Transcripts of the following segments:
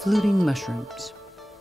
Fluting mushrooms.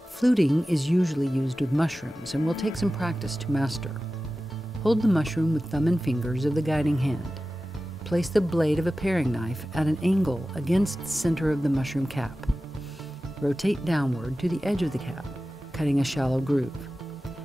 Fluting is usually used with mushrooms and will take some practice to master. Hold the mushroom with thumb and fingers of the guiding hand. Place the blade of a paring knife at an angle against the center of the mushroom cap. Rotate downward to the edge of the cap, cutting a shallow groove.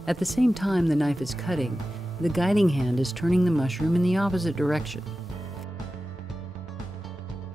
At the same time the knife is cutting, the guiding hand is turning the mushroom in the opposite direction.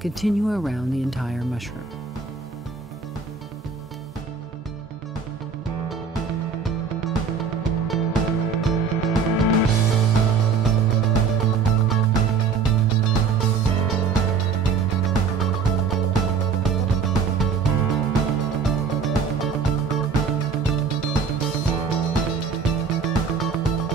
Continue around the entire mushroom.